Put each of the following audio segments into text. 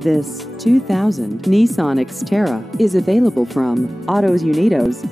This 2000 Nissan Xterra is available from Autos Unidos.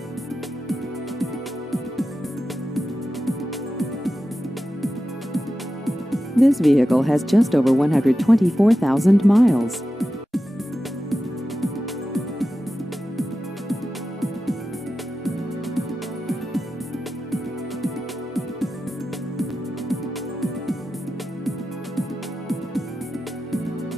This vehicle has just over 124,000 miles.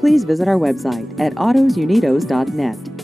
Please visit our website at autosunidos.net.